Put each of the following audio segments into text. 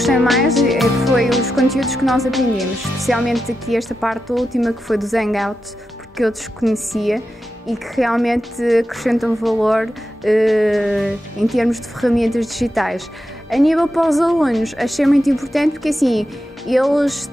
gostei mais eh, foi os conteúdos que nós aprendemos, especialmente aqui esta parte última que foi do Hangout, porque eu desconhecia e que realmente acrescentam valor eh, em termos de ferramentas digitais. A nível para os alunos, achei muito importante porque assim, eles,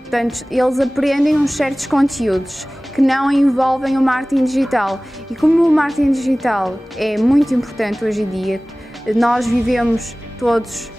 portanto, eles aprendem uns certos conteúdos que não envolvem o marketing digital. E como o marketing digital é muito importante hoje em dia, nós vivemos todos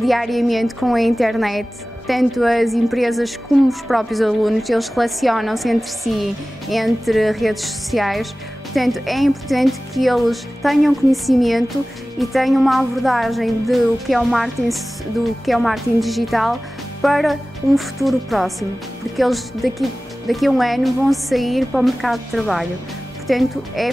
diariamente com a internet, tanto as empresas como os próprios alunos, eles relacionam-se entre si, entre redes sociais. Portanto, é importante que eles tenham conhecimento e tenham uma abordagem do que é o marketing, do que é o marketing digital para um futuro próximo, porque eles daqui, daqui a um ano vão sair para o mercado de trabalho. Portanto, é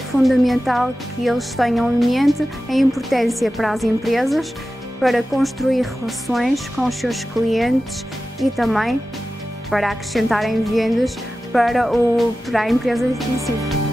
fundamental que eles tenham em mente a importância para as empresas para construir relações com os seus clientes e também para acrescentarem vendas para, o, para a empresa em si.